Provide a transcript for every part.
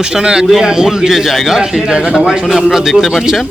অনুষ্ঠানের একদম মূল যে জায়গা সেই জায়গাটা পেছনে আপনারা দেখতে পাচ্ছেন।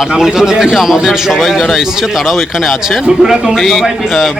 আর কলকাতা থেকে আমাদের সবাই যারা এসছে তারাও এখানে আছেন। এই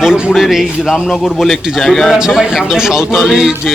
বোলপুরের এই রামনগর বলে একটি জায়গা আছে একদম সাঁওতালি যে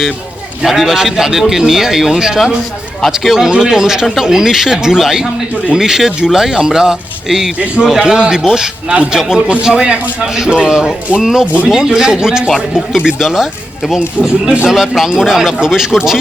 আদিবাসী তাদেরকে নিয়ে এই অনুষ্ঠান। আজকে মূলত অনুষ্ঠানটা উনিশে জুলাই। উনিশে জুলাই আমরা এই হুল দিবস উদযাপন করছি অন্য ভুবন সবুজ পাঠ মুক্ত বিদ্যালয় এবং বিদ্যালয় প্রাঙ্গণে আমরা প্রবেশ করছি।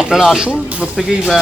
আপনারা আসুন প্রত্যেকেই আহ,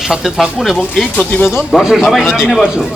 সাথে থাকুন এবং এই প্রতিবেদন আপনারা দেখুন।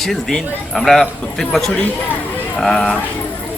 বিশেষ দিন আমরা প্রত্যেক বছরই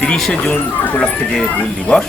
তিরিশে জুন উপলক্ষে যে হুল দিবস,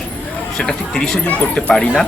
সেটা ঠিক তিরিশে জুন করতে পারি না।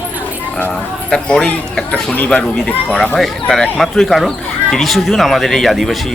তারপরেই একটা শনিবার রবি দেখে করা হয়, তার একমাত্রই কারণ তিরিশে জুন আমাদের এই আদিবাসী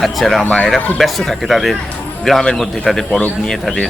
বাচ্চারা, মায়েরা খুব ব্যস্ত থাকে। তাদের গ্রামের মধ্যে, তাদের পরব নিয়ে, তাদের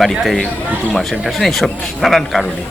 বাড়িতে কুটুম আসেন টাসেন এইসব নানান কারণে।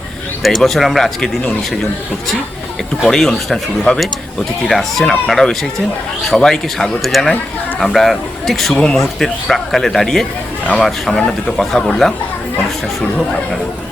তাই এই বছর আমরা আজকের দিনে উনিশে জুন করছি। একটু পরেই অনুষ্ঠান শুরু হবে। অতিথিরা আসছেন, আপনারাও এসেছেন। সবাইকে স্বাগত জানাই। আমরা ঠিক শুভ মুহূর্তের প্রাককালে দাঁড়িয়ে আমার সামান্য দুটো কথা বললাম। অনুষ্ঠান শুরু হোক, আপনারা।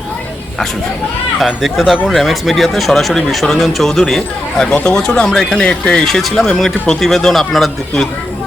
আসুন। হ্যাঁ দেখতে থাকুন রেমেক্স মিডিয়াতে সরাসরি বিশ্বরঞ্জন চৌধুরী। গত বছর আমরা এখানে একটা এসেছিলাম এবং একটি প্রতিবেদন আপনারা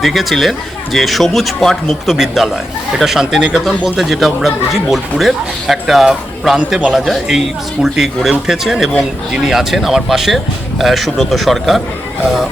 দেখেছিলেন যে সবুজ পাঠ মুক্ত বিদ্যালয়। এটা শান্তিনিকেতন বলতে যেটা আমরা বুঝি, বোলপুরের একটা প্রান্তে বলা যায়। এই স্কুলটি গড়ে উঠেছেন এবং যিনি আছেন আমার পাশে সুব্রত সরকার।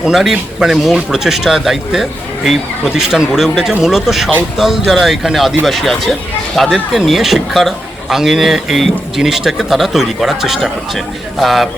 ওনারই মানে মূল প্রচেষ্টা দায়িত্বে এই প্রতিষ্ঠান গড়ে উঠেছে। মূলত সাঁওতাল যারা এখানে আদিবাসী আছে, তাদেরকে নিয়ে শিক্ষার আঙিনে এই জিনিসটাকে তারা তৈরি করার চেষ্টা করছে।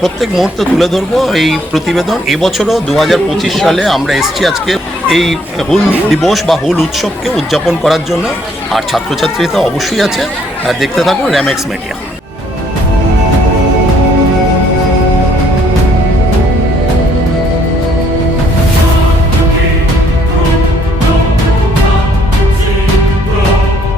প্রত্যেক মুহূর্তে তুলে ধরবো এই প্রতিবেদন। এবছরও দু হাজার পঁচিশ সালে আমরা এসছি আজকে এই হুল দিবস বা হুল উৎসবকে উদযাপন করার জন্য। আর ছাত্রছাত্রী তো অবশ্যই আছে। দেখতে থাকুন র্যামেক্স মিডিয়া।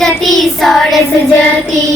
জাতি সরেস জাতি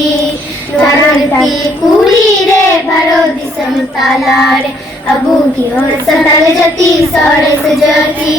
ধরতি কুড়ি রে ভারো দিশম তালার। আবু গিহর সকাল জাতি সরেস জাতি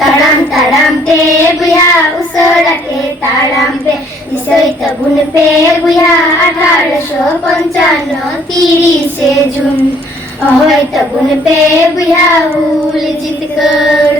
তাড়াম তাড়াম পে বুয়া উসড়াকে তাড়াম পে। দিশই তবুন পে বুয়া আঠারোশো পঞ্চান্ন তিরিশে জুন। হয় তবুন পে বুয়া হুল জিত কর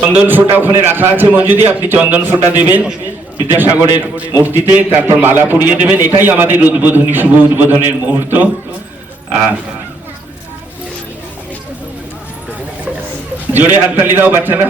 চন্দন ফোঁটা ওখানে রাখা আছে মঞ্জুদি, আপনি চন্দন ফোঁটা দেবেন বিদ্যাসাগরের মূর্তিতে, তারপর মালা পরিয়ে দেবেন। এটাই আমাদের উদ্বোধনী, শুভ উদ্বোধনের মুহূর্ত। জোরে হাততালি দাও বাচ্চারা।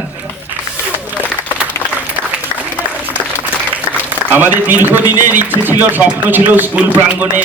আমাদের দীর্ঘদিনের ইচ্ছে ছিল, স্বপ্ন ছিল স্কুল প্রাঙ্গণে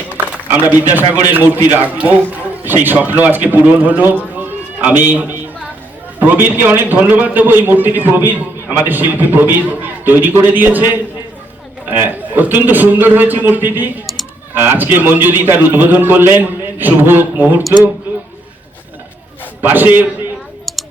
আমরা বিদ্যাসাগরের মূর্তি রাখব। সেই স্বপ্ন আজকে পূরণ হলো। আমি প্রবীরকে অনেক ধন্যবাদ দেবো। এই মূর্তিটি প্রবীর আমাদের শিল্পী প্রবীর তৈরি করে দিয়েছে। আহ, অত্যন্ত সুন্দর হয়েছে মূর্তিটি। আজকে মঞ্জুরি তার উদ্বোধন করলেন। শুভ মুহূর্ত। পাশে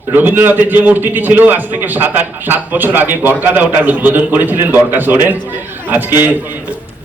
রবীন্দ্রনাথের যে মূর্তিটি ছিল আজ থেকে সাত আট সাত বছর আগে বরকাদা ওটার উদ্বোধন করেছিলেন বরকা সোরেন আজকে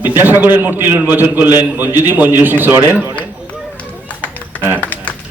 বিদ্যাসাগরের মূর্তির উন্মোচন করলেন মঞ্জুরি মঞ্জুশ্রী সোরেন। হ্যাঁ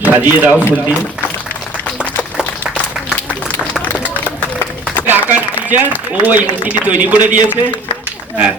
সাজিয়ে দাও ফুলটি। টিচার ও এই মূর্তিটি তৈরি করে দিয়েছে। হ্যাঁ।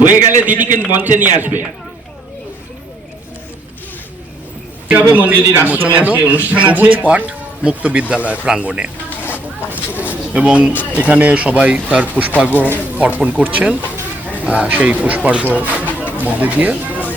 হয়ে গেলে দিদিকে মঞ্চে নিয়ে আসবে। তবে মঞ্জুরির আশ্রমে হলো অনুষ্ঠান আছে। সবুজ পাঠ মুক্ত বিদ্যালয় প্রাঙ্গণে। এবং এখানে সবাই তার পুষ্পার্ঘ অর্পণ করছেন। আহ, সেই পুষ্পার্ঘ মধ্যে দিয়ে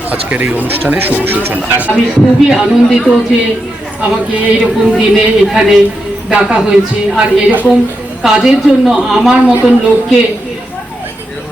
আজকের এই অনুষ্ঠানে শুভ সূচনা। আমি খুবই আনন্দিত যে আমাকে এইরকম দিনে এখানে ডাকা হয়েছে। আর এরকম কাজের জন্য আমার মতন লোককে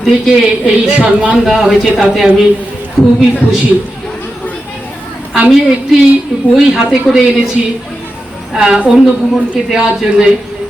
দেখে এই সম্মান দেওয়া হয়েছে, তাতে আমি খুবই খুশি। আমি একটি বই হাতে করে এনেছি অন্য ভ্রমণকে দেওয়ার জন্য,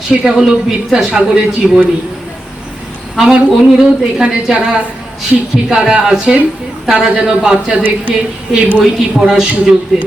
সেটা হলো বিদ্যাসাগরের জীবনী। আমার অনুরোধ এখানে যারা শিক্ষিকারা আছেন, তারা যেন বাচ্চাদেরকে এই বইটি পড়ার সুযোগ দেন।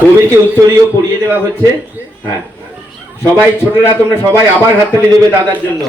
কবিকে উত্তরীয় পড়িয়ে দেওয়া হচ্ছে। হ্যাঁ। সবাই ছোটরা তোমরা সবাই আবার হাত হাততালি দেবে দাদার জন্য।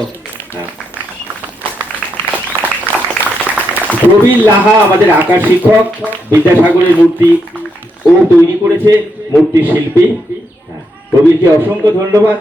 প্রবীর লাহা আমাদের আঁকার শিক্ষক বিদ্যাসাগরের মূর্তি। ও তৈরি করেছে মূর্তি শিল্পী। হ্যাঁ, প্রবীরকে অসংখ্য ধন্যবাদ।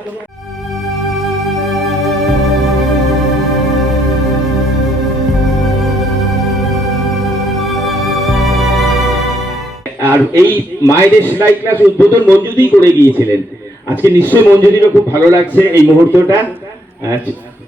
আর এই মায়েদের সেলাই ক্লাস উদ্বোধন মঞ্জুদি করে গিয়েছিলেন। আজকে নিশ্চয়ই মঞ্জুদিরও খুব ভালো লাগছে এই মুহূর্তটা।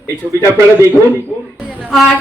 এই ছবিটা আপনারা দেখুন। আর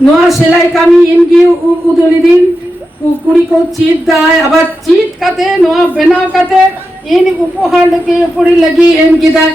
নোয়া সেলাই কামি ইনকি উদলিদিন কুড়ি কো চিট দায় আবার চিট কাতে নোয়া বেনাও কাতে ইন উপহার লেগে উপরে লাগি এন কি দায়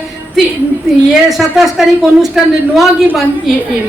ইয়ে সাতাশ তারিখ অনুষ্ঠানে নোয়া কি বান ই- ইন।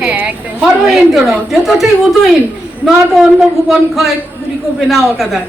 হরো ইন তোর যত ঠিক উদু ইন নোয়া তো অন্য ভুবন ক্ষয় কুড়ি কো বেনাও কাদায়।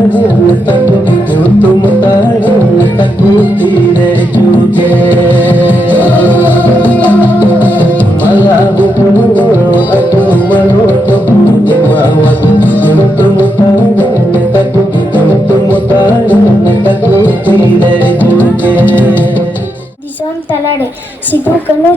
तारो तको जो तुम तारो तको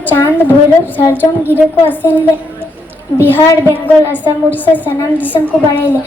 चाँद भैरव, सरजम गिरे को असेन बिहार, बेंगल, असम, उड़ीसा, सनाम दिशम को बनाई ले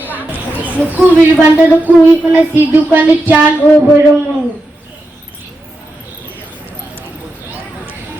লুকু হুইকনে সিধু কানু চাঁদ ও ভৈরব মুর্মু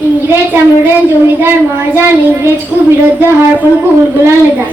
ইংরেজ আমলে জমিদার মহাজান ইংরেজକୁ বিরুদ্ধ হরপণକୁ উর্গুলা লেদা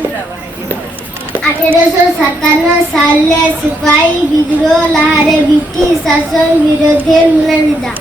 আঠেরোশো সাতান্ন সালে সিপাহী বিদ্রোহ লাহারে ব্রিটিশ শাসন বিরুদ্ধে মুনানিদা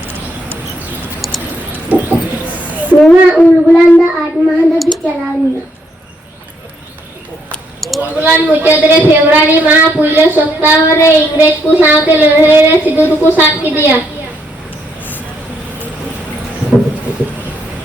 সোমা উলগুলান্দা আট মহানদী চালাউন্দা મુસ્લિમ મુજદરે ફેબ્રુઆરી માં પૂર્વ સપ્તાહરે ઇંગ્રેજ કો સાથે લહેરે સિદુર કો સાથ કી દિયા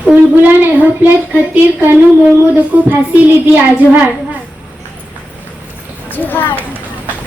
ઉલગુલા ને હફલત ખતીર કનુ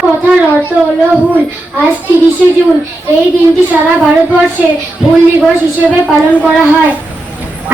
কথার অর্থ হলো হুল আজ তিরিশে জুন এই দিনটি সারা ভারতবর্ষে হুল দিবস হিসেবে পালন করা হয়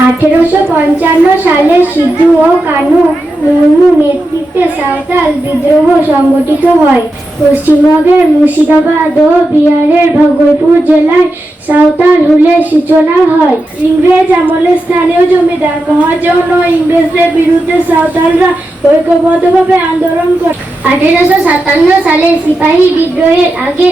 আঠেরোশো পঞ্চান্ন সালে সিদ্ধু ও কানু মুর্মু নেতৃত্বে সাঁওতাল বিদ্রোহ সংগঠিত হয়। পশ্চিমবঙ্গের মুর্শিদাবাদ ও বিহারের ভগলপুর জেলায় সাঁওতাল হুলের সূচনা হয়। ইংরেজ আমলের স্থানীয় জমিদার মহাজন ও ইংরেজদের বিরুদ্ধে সাঁওতালরা ঐক্যবদ্ধভাবে আন্দোলন করে আঠেরোশো সাতান্ন সালে সিপাহী বিদ্রোহের আগে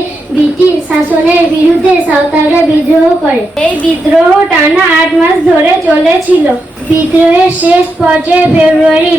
ব্রিটিশ শাসনের বিরুদ্ধে সাঁওতালরা বিদ্রোহ করে। এই বিদ্রোহ টানা আট মাস ধরে চলেছিল। বিদ্রোহের শেষ পর্যায়ে ফেব্রুয়ারি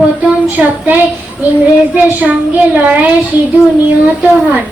প্রথম সপ্তাহে ইংরেজদের সঙ্গে লড়াইয়ে সিধু নিহত হন।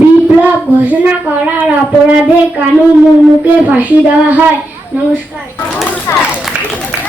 বিপ্লব ঘোষণা করার অপরাধে কানু মুর্মুকে ফাঁসি দেওয়া হয়। নমস্কার। নমস্কার।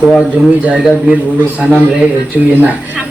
কোয়া জমি জায়গা বীর বুলু সানাম রে এচুইনা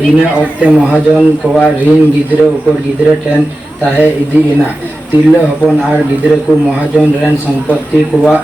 ইনা। অক্তে মহাজন কোয়া ঋণ গিদ্রে উপর গিদ্রে ট্রেন তাহে ইদি ইনা। তিল্লে হপন আর গিদ্রে কু মহাজন রেন সম্পত্তি কোয়া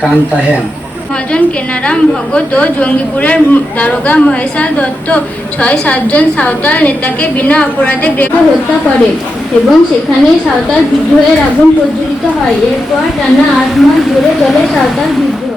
কান তাহেন। মহাজন কেনারাম ভগত ও জঙ্গিপুরের দারোগা মহেশাল দত্ত ছয় সাতজন সাঁওতাল নেতাকে বিনা অপরাধে গ্রেফতার হত্যা করে এবং সেখানেই সাঁওতাল বিদ্রোহের আগুন প্রজ্বলিত হয়। এরপর টানা আট মাস ধরে চলে সাঁওতাল বিদ্রোহ।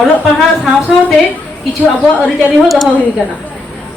ᱚᱞᱚᱜ ᱯᱟᱲᱦᱟᱣ ᱥᱟᱶ ᱥᱟᱶᱛᱮ ᱠᱤᱪᱷᱩ ᱟᱵᱚᱣᱟᱜ ᱟᱹᱨᱤᱪᱟᱹᱞᱤ ᱦᱚᱸ ᱫᱚᱦᱚ ᱦᱩᱭ ᱟᱠᱟᱱᱟ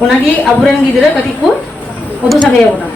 ᱚᱱᱟᱜᱮ ᱟᱵᱚᱨᱮᱱ ᱜᱤᱫᱽᱨᱟᱹ ᱠᱟᱹᱴᱤᱡ ᱠᱚ ᱩᱫᱩᱜ ᱥᱟᱸᱜᱮᱭᱟᱵᱚᱱᱟ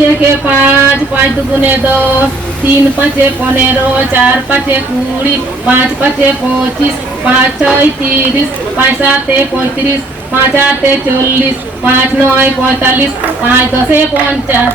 পাঁচে কে পাঁচ পাঁচ দুগুণে দশ, তিন পাঁচে পনেরো, চার পাঁচে কুড়ি, পাঁচ পাঁচে পঁচিশ, পাঁচ ছয় তিরিশ, পাঁচ সাতে পঁয়ত্রিশ, পাঁচ আটে চল্লিশ, পাঁচ নয় পঁয়তাল্লিশ, পাঁচ দশে পঞ্চাশ।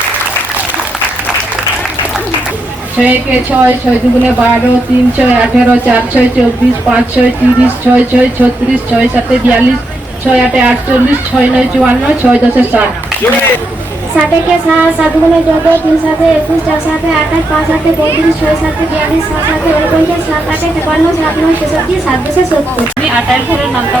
ছয় কে ছয় ছয় দুগুণে বারো, তিন ছয় আঠেরো, চার ছয় চব্বিশ, পাঁচ ছয় তিরিশ, ছয় ছয় ছত্রিশ, ছয় সাতে বিয়াল্লিশ, ছয় আটে আটচল্লিশ, ছয় নয় চুয়ান্ন, ছয় দশে ষাট। সাতে কে সাত সাত গুণে চোদ্দ তিন সাথে একুশ চার সাথে আঠাশ পাঁচ সাথে পঁয়ত্রিশ ছয় সাথে বিয়াল্লিশ সাত সাথে উনপঞ্চাশ সাত আটে তেপান্ন সাত নয় ছেষট্টি সাত দশে সত্তর। আমি আটার ঘরের নামটা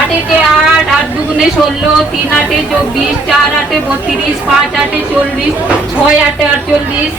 আট একে আট আট দুগুণে ষোলো তিন আটে চব্বিশ চার আটে বত্রিশ পাঁচ আটে চল্লিশ ছয় আটে আটচল্লিশ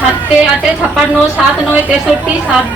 সাতে আটে ছাপ্পান্ন সাত নয় তেষট্টি সাত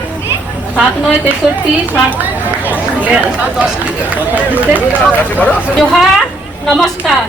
সাত নয় তেষট্টি সাত জোহার নমস্কার।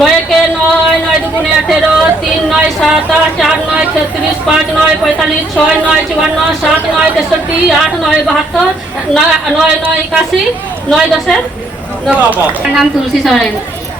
নয় কে নয় নয় দুগুণে আঠেরো তিন নয় সাত আট চার নয় ছত্রিশ পাঁচ নয় পঁয়তাল্লিশ ছয় নয় চুয়ান্ন সাত নয় তেষট্টি আট নয় বাহাত্তর নয় নয় একাশি নয় দশের নাম তুলসী সরেন।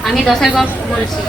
আমি দশের গল্প বলছি।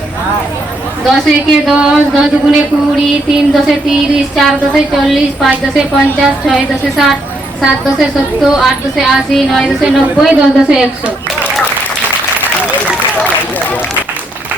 দশ একে দশ দশ দুগুণে কুড়ি তিন দশে তিরিশ চার দশে চল্লিশ পাঁচ দশে পঞ্চাশ ছয় দশে ষাট সাত দশে সত্তর আট দশে আশি নয় দশে নব্বই দশ দশে একশো।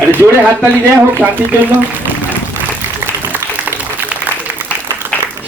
আরে জোরে হাত হাততালি দেয়া হোক শান্তির জন্য।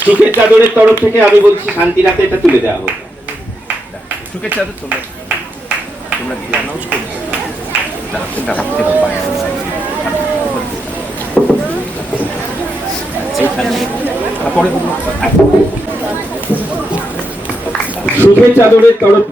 সুখের চাদরের তরফ থেকে আমি বলছি শান্তির হাতে এটা তুলে দেওয়া হোক। সুখের চাদর তোমরা তোমরা অ্যানাউন্স করো দাঁড়াতে দাঁড়াতে পারে তারপরে সুখের চাদরের তরফ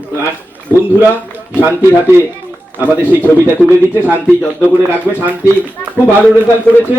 বন্ধুরা শান্তির হাতে আমাদের সেই ছবিটা তুলে দিচ্ছে শান্তি যত্ন করে রাখবে শান্তি খুব ভালো রেজাল্ট করেছে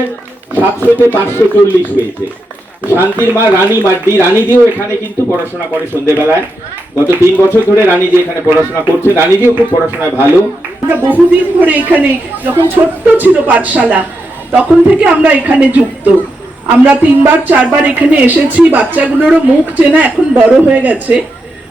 সাতশোতে পাঁচশো চল্লিশ পেয়েছে শান্তির মা রানী মাড্ডি রানীদিও এখানে কিন্তু পড়াশোনা করে সন্ধেবেলায়। গত তিন বছর ধরে রানীদি এখানে পড়াশোনা করছে রানীদিও খুব পড়াশোনায় ভালো। আমরা বহুদিন ধরে এখানে যখন ছোট্ট ছিল পাঠশালা তখন থেকে আমরা এখানে যুক্ত। আমরা তিনবার চারবার এখানে এসেছি বাচ্চাগুলোরও মুখ চেনা এখন বড় হয়ে গেছে।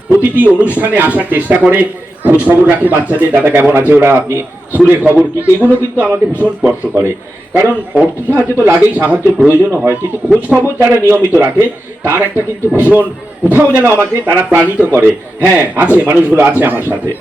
প্রতিটি অনুষ্ঠানে আসার চেষ্টা করে খোঁজ খবর রাখে বাচ্চাদের, দাদা কেমন আছে, ওরা আপনি স্কুলের খবর কি? এগুলো কিন্তু আমাকে ভীষণ স্পর্শ করে। কারণ অর্থ সাহায্য তো লাগেই, সাহায্য প্রয়োজনও হয়, কিন্তু খোঁজ খবর যারা নিয়মিত রাখে, তার একটা কিন্তু ভীষণ, কোথাও যেন আমাকে তারা প্রাণিত করে। হ্যাঁ আছে, মানুষগুলো আছে আমার সাথে।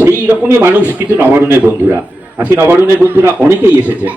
সেই রকমই মানুষ কিন্তু নবারুণের বন্ধুরা। আজকে নবারুণের বন্ধুরা অনেকেই এসেছেন।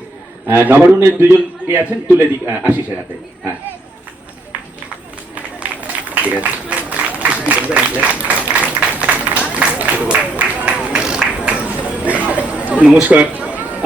নবারুণের দুজন কে আছেন? তুলে দিক আশিসের হাতে। হ্যাঁ। ঠিক আছে। নমস্কার।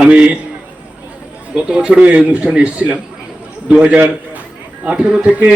আমি গত বছরও এই অনুষ্ঠানে এসেছিলাম। দু হাজার আঠেরো থেকে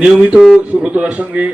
নিয়মিত সুব্রতদার সঙ্গে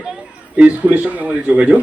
এই স্কুলের সঙ্গে আমাদের যোগাযোগ।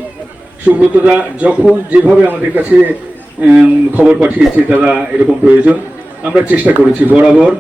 সুব্রতদা যখন যেভাবে আমাদের কাছে খবর পাঠিয়েছে দাদা এরকম প্রয়োজন, আমরা চেষ্টা করেছি বরাবর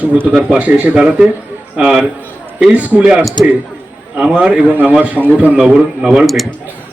সুব্রতদার পাশে এসে দাঁড়াতে। আর এই স্কুলে আসতে আমার এবং আমার সংগঠন নবর নবারণের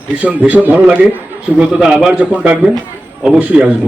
ভীষণ ভীষণ ভালো লাগে। সুব্রতদা আবার যখন ডাকবেন অবশ্যই আসব।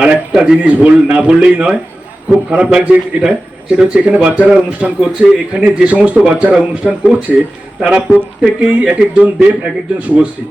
আর একটা জিনিস বল, না বললেই নয়, খুব খারাপ লাগছে এটা, সেটা হচ্ছে এখানে বাচ্চারা অনুষ্ঠান করছে, এখানে যে সমস্ত বাচ্চারা অনুষ্ঠান করছে, তারা প্রত্যেকেই এক একজন দেব, এক একজন শুভশ্রী।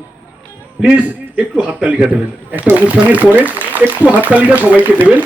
প্লিজ, একটু হাততালিটা দেবেন। একটা অনুষ্ঠানের পরে একটু হাততালিটা সবাইকে দেবেন,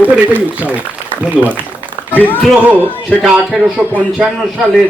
ওদের এটাই উৎসাহ। ধন্যবাদ। বিদ্রোহ সেটা আঠেরোশো পঞ্চান্ন সালের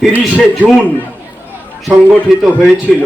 তিরিশে জুন সংগঠিত হয়েছিল,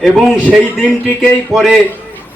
এবং সেই দিনটিকেই পরে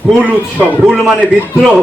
হুল উৎসব, হুল মানে বিদ্রোহ,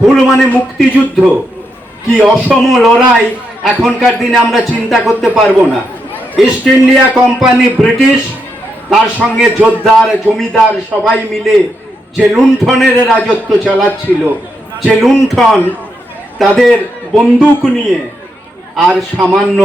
হুল মানে মুক্তিযুদ্ধ। কি অসম লড়াই এখনকার দিনে আমরা চিন্তা করতে পারব না। ইস্ট ইন্ডিয়া কোম্পানি ব্রিটিশ, তার সঙ্গে জোরদার, জমিদার সবাই মিলে যে লুণ্ঠনের রাজত্ব চালাচ্ছিল, যে লুণ্ঠন তাদের বন্দুক নিয়ে আর সামান্য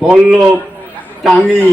পল্লব টাঙ্গি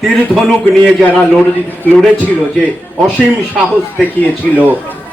তীরধনুক নিয়ে যারা লড়ে, লড়েছিল, যে অসীম সাহস দেখিয়েছিল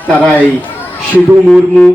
তারা এই সিধু মুর্মু,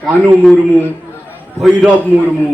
কানু মুর্মু, ভৈরব মুর্মু,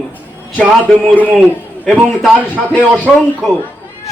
চাঁদ মুর্মু এবং তার সাথে অসংখ্য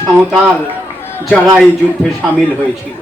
সাঁওতাল যারা এই যুদ্ধে সামিল হয়েছিল।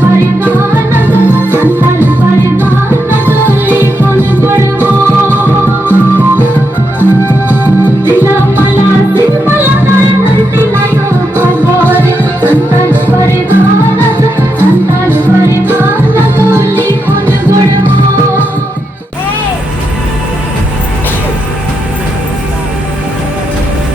Bye.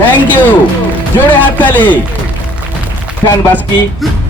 থ্যাংক ইউ জোরে হাততালি খান বাস্কি,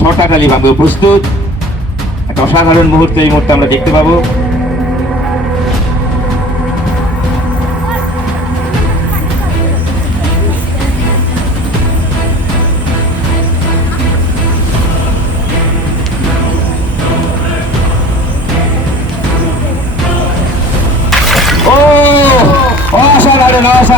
ছটা তালি ভাবে প্রস্তুত। একটা অসাধারণ মুহূর্ত এই মুহূর্তে আমরা দেখতে পাবো।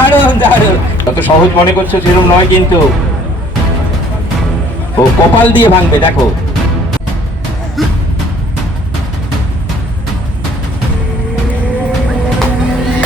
দারুণ দারুণ। যত সহজ মনে করছ সেরকম নয় কিন্তু। ও কপাল দিয়ে ভাঙবে দেখো।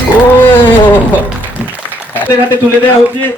ও। হাতের হাতে তুলে দেওয়া হচ্ছে।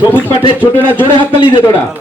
সবুজ পাঠের ছোটরা জোরে হাততালি দে তোরা।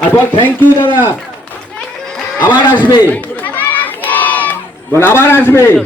আর বল থ্যাংক ইউ দাদা। আবার আসবে। বল আবার আসবে।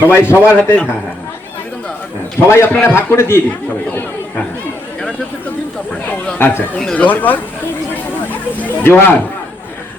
সবাই সবার হাতে হ্যাঁ হ্যাঁ হ্যাঁ। সবাই আপনারা ভাগ করে দিয়ে দিন, সবাই। হ্যাঁ হ্যাঁ। আচ্ছা। জোহার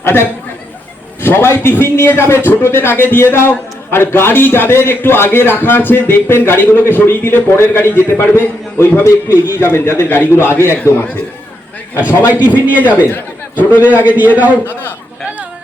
আচ্ছা সবাই টিফিন নিয়ে যাবে, ছোটদের আগে দিয়ে দাও। আর গাড়ি যাদের একটু আগে রাখা আছে, দেখবেন গাড়িগুলোকে সরিয়ে দিলে পরের গাড়ি যেতে পারবে। ওইভাবে একটু এগিয়ে যাবেন, যাদের গাড়িগুলো আগে একদম আছে। আর সবাই টিফিন নিয়ে যাবেন। ছোটদের আগে দিয়ে দাও।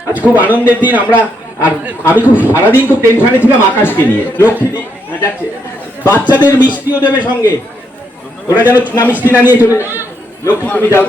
আজ খুব আনন্দের দিন, আমরা আর আমি খুব সারাদিন খুব টেনশনে ছিলাম আকাশকে নিয়ে। লক্ষ্মী হ্যাঁ, যাচ্ছে। বাচ্চাদের মিষ্টিও দেবে সঙ্গে। ওরা যেন না মিষ্টি না নিয়ে চলে লক্ষ্মী তুমি যাও।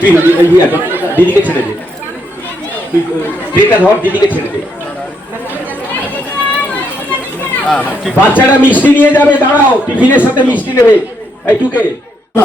তুই দিদিকে ছেড়ে দে। তুই ট্রেটা ধর দিদিকে ছেড়ে দে। বাচ্চারা মিষ্টি নিয়ে যাবে দাঁড়াও টিফিনের সাথে মিষ্টি নেবে। এই টুকে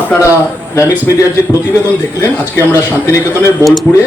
আপনারা র্যামিক্স মিডিয়ার যে প্রতিবেদন দেখলেন আজকে আমরা শান্তিনিকেতনের বোলপুরে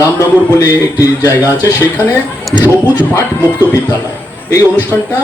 রামনগর বলে একটি জায়গা আছে, সেখানে সবুজ পাঠ মুক্ত বিদ্যালয়। এই অনুষ্ঠানটা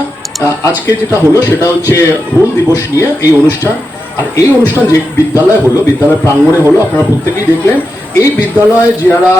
আজকে যেটা হলো, সেটা হচ্ছে হুল দিবস নিয়ে এই অনুষ্ঠান। আর এই অনুষ্ঠান যে বিদ্যালয় হলো, বিদ্যালয় প্রাঙ্গণে হলো, আপনারা প্রত্যেকেই দেখলেন, এই বিদ্যালয়ে যারা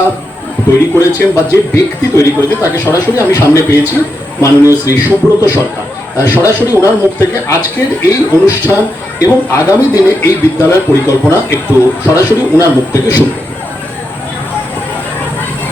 তৈরি করেছেন বা যে ব্যক্তি তৈরি করেছে, তাকে সরাসরি আমি সামনে পেয়েছি, মাননীয় শ্রী সুব্রত সরকার। সরাসরি ওনার মুখ থেকে আজকের এই অনুষ্ঠান এবং আগামী দিনে এই বিদ্যালয়ের পরিকল্পনা একটু সরাসরি ওনার মুখ থেকে শুনব।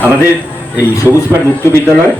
আমাদের এই সবুজ পাঠ মুক্ত বিদ্যালয়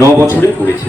ন বছরে করেছে।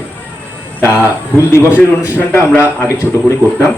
তা হুল দিবসের অনুষ্ঠানটা আমরা আগে ছোট করে করতাম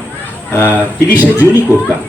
তিরিশে জুনই করতাম,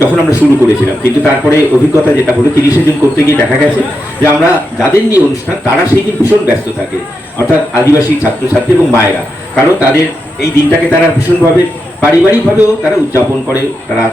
যখন আমরা শুরু করেছিলাম। কিন্তু তারপরে অভিজ্ঞতা যেটা হলো, তিরিশে জুন করতে গিয়ে দেখা গেছে যে আমরা যাদের নিয়ে অনুষ্ঠান, তারা সেই দিন ভীষণ ব্যস্ত থাকে। অর্থাৎ আদিবাসী ছাত্রছাত্রী এবং মায়েরা। কারণ তাদের এই দিনটাকে তারা ভীষণভাবে পারিবারিকভাবেও তারা উদযাপন করে, তারা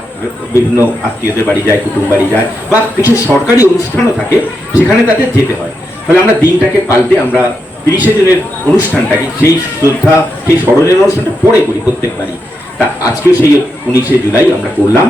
বিভিন্ন আত্মীয়দের বাড়ি যায়, কুটুম বাড়ি যায়, বা কিছু সরকারি অনুষ্ঠানও থাকে, সেখানে তাদের যেতে হয়। ফলে আমরা দিনটাকে পাল্টে আমরা তিরিশে জনের অনুষ্ঠানটাকে, সেই শ্রদ্ধা, সেই স্মরণের অনুষ্ঠানটা পরে করি প্রত্যেকবারই। তা আজকেও সেই উনিশে জুলাই আমরা করলাম।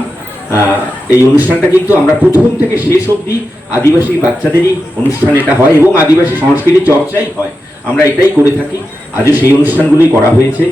এই অনুষ্ঠানটা কিন্তু আমরা প্রথম থেকে শেষ অবধি আদিবাসী বাচ্চাদেরই অনুষ্ঠান এটা হয় এবং আদিবাসী সংস্কৃতি চর্চাই হয়। আমরা এটাই করে থাকি। আজও সেই অনুষ্ঠানগুলোই করা হয়েছে।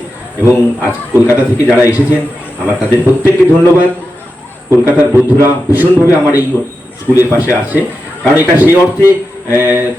এবং আজ কলকাতা থেকে যারা এসেছেন, আমার তাদের প্রত্যেককে ধন্যবাদ। কলকাতার বন্ধুরা ভীষণভাবে আমার এই স্কুলের পাশে আছে। কারণ এটা সেই অর্থে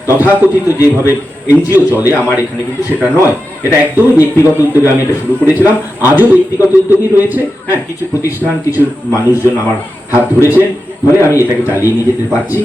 তথাকথিত যেভাবে এনজিও চলে, আমার এখানে কিন্তু সেটা নয়। এটা একদমই ব্যক্তিগত উদ্যোগে আমি এটা শুরু করেছিলাম। আজও ব্যক্তিগত উদ্যোগই রয়েছে। হ্যাঁ কিছু প্রতিষ্ঠান, কিছু মানুষজন আমার হাত ধরেছেন। ফলে আমি এটাকে চালিয়ে নিয়ে যেতে পারছি।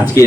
আজকে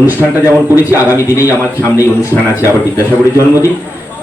অনুষ্ঠানটা যেমন করেছি, আগামী দিনেই আমার সামনেই অনুষ্ঠান আছে, আবার বিদ্যাসাগরের জন্মদিন।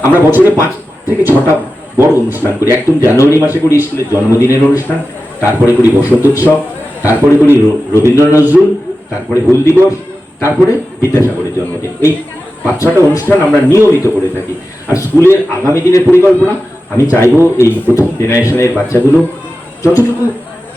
আমরা বছরে পাঁচ থেকে ছটা বড় অনুষ্ঠান করি। একদম জানুয়ারি মাসে করি স্কুলের জন্মদিনের অনুষ্ঠান, তারপরে করি বসন্ত উৎসব, তারপরে করি র- রবীন্দ্র নজরুল, তারপরে হুল দিবস, তারপরে বিদ্যাসাগরের জন্মদিন। এই পাঁচ ছটা অনুষ্ঠান আমরা নিয়মিত করে থাকি। আর স্কুলের আগামী দিনের পরিকল্পনা, আমি চাইব এই প্রথম জেনারেশনের বাচ্চাগুলো যতটুকু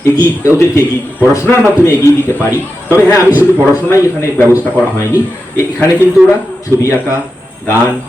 এগিয়ে, ওদেরকে এগিয়ে, পড়াশোনার মাধ্যমে এগিয়ে দিতে পারি। তবে হ্যাঁ আমি শুধু পড়াশোনাই এখানে ব্যবস্থা করা হয়নি। এখানে কিন্তু ওরা ছবি আঁকা, গান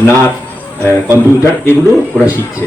নাচ কম্পিউটার এগুলো ওরা শিখছে।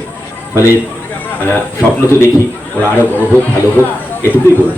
ফলে স্বপ্ন তো দেখি, ওরা আরও বড় হোক, ভালো হোক, এটুকুই বলব।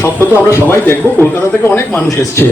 স্বপ্ন তো আমরা সবাই দেখব, কলকাতা থেকে অনেক মানুষ এসছে।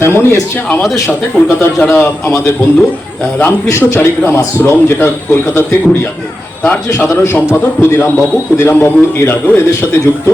তেমনই এসছে আমাদের সাথে কলকাতার যারা আমাদের বন্ধু রামকৃষ্ণ চারিগ্রাম আশ্রম, যেটা কলকাতার তেঘুরিয়াতে তার যে সাধারণ সম্পাদক ক্ষুদিরাম বাবু ক্ষুদিরাম বাবু এর আগেও এদের সাথে যুক্ত।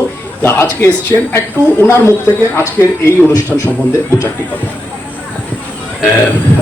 আজকে এসছেন, একটু ওনার মুখ থেকে আজকের এই অনুষ্ঠান সম্বন্ধে দু চারটি কথা।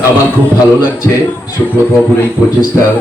আমার খুব ভালো লাগছে। সুব্রতবাবুর এই প্রচেষ্টা,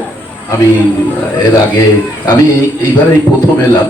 আমি এর আগে, আমি এই- এইবারেই প্রথম এলাম।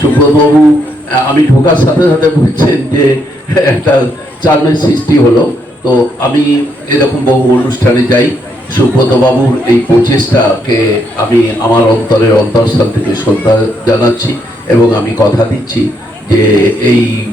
সুব্রতবাবু আমি ঢোকার সাথে সাথে বলছেন যে, একটা চালের সৃষ্টি হলো। তো আমি এরকম বহু অনুষ্ঠানে যাই। সুব্রতবাবুর এই প্রচেষ্টাকে আমি আমার অন্তরের অন্তরস্থান থেকে শ্রদ্ধা জানাচ্ছি এবং আমি কথা দিচ্ছি যে, এই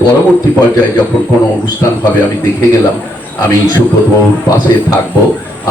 পরবর্তী পর্যায়ে যখন কোনো অনুষ্ঠান হবে, আমি দেখে গেলাম। আমি সুব্রতবাবুর পাশে থাকব।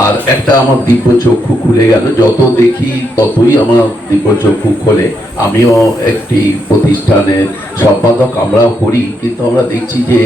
আর একটা আমার দিব্য চক্ষু খুলে গেল। যত দেখি ততই আমার দিব্য চক্ষু খোলে। আমিও একটি প্রতিষ্ঠানের সম্পাদক, আমরাও করি। কিন্তু আমরা দেখছি যে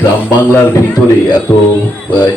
গ্রাম বাংলার ভিতরে এত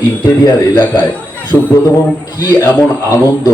ইন্টেরিয়ার এলাকায় সুব্রতবাবু কি এমন আনন্দ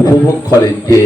উপভোগ করেন যে,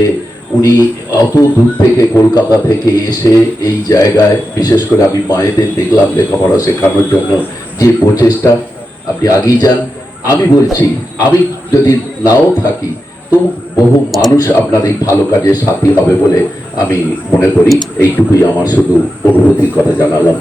উনি অত দূর থেকে কলকাতা থেকে এসে এই জায়গায়, বিশেষ করে আমি মায়েদের দেখলাম লেখাপড়া শেখানোর জন্য যে প্রচেষ্টা। আপনি আগেই যান। আমি বলছি আমি যদি নাও থাকি তো বহু মানুষ আপনার এই ভালো কাজে সাথী হবে বলে আমি মনে করি। এইটুকুই আমার শুধু অনুভূতির কথা জানালাম।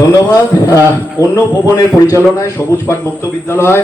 ধন্যবাদ। অন্য ভবনের পরিচালনায় সবুজ পাঠ মুক্ত বিদ্যালয়।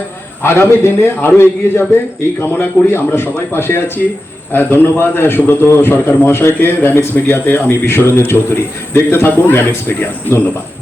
আগামী দিনে আরও এগিয়ে যাবে। এই কামনা করি আমরা সবাই পাশে আছি। ধন্যবাদ সুব্রত সরকার মহাশয়কে। র্যামিক্স মিডিয়াতে আমি বিশ্বরঞ্জন চৌধুরী। দেখতে থাকুন র্যামিক্স মিডিয়া। ধন্যবাদ।